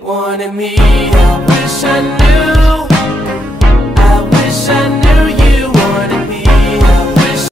Wanted me, I wish